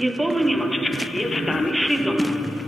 Євова Німачевський є в стані свідомості.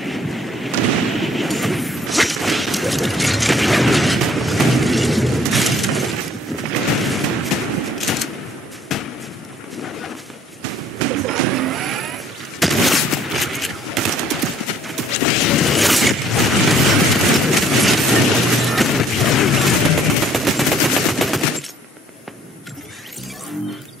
Mm-hmm.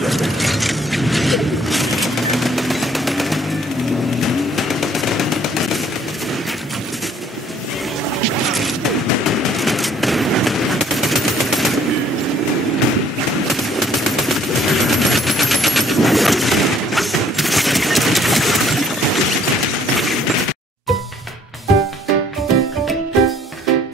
Gracias.